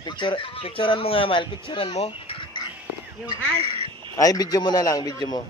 Picture, picturean mo nga, Mal. Picturean mo. Yung heart. Ay, video mo na lang. Video mo.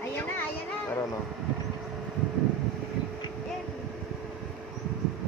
Ayan na, ayan na. Ano, no?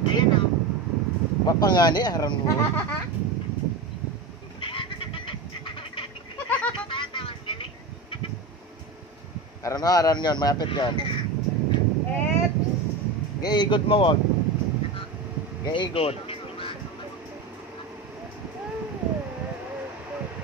Yan. Mapangani, aram mo. Aram ha, aram yun. Malapit yun. Eps. Gaigod mo, wag. Gaigod.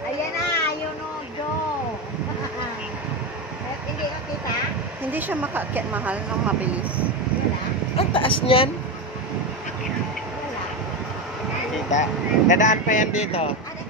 Ayan na, yun o, Jo. Eps, hindi ka kita? Hindi siya makaakyat mahal ng mabilis. Wala. Ang taas niyan. Wala. Kita. Dadaan pa yan dito. Ano?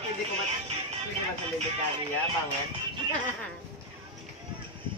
Hindi ko mat... Hindi ko masalili ka niya, bangan.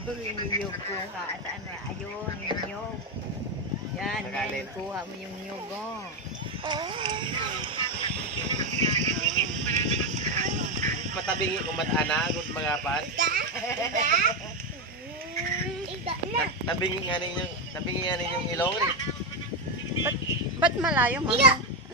Niyog ko ka. Saan na? Ayun, yung niyog. Yan, yan. Kuha mo yung niyog, oh. Matabingi ko matana, good mga pan. Ta- Tabingi nga ninyong, tabingi nga ninyong ilong rin. Ba't, ba't malayo mahal?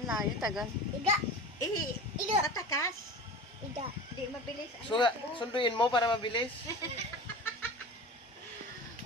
Ang layo, tagal. Iga. Eh, iga. Matakas. Iga. Di mabilis. So, sunduin mo para mabilis.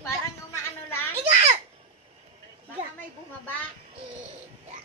Parang umaano lang. Iga. Baka may bumaba. Iga.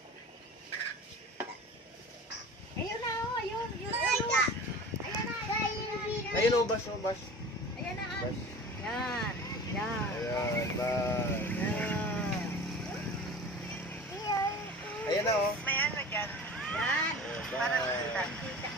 Ayun na, oh. Ayun. Ayun. Iga. Ayan na. Ayun o, bas o, bas. Ayan na. ah. Bas. Yan. Yan. Ayan, bas. Yan. Ayan na o. Yan. Para Kita.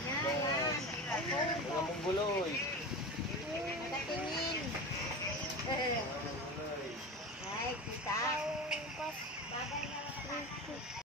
Mga mungguloy.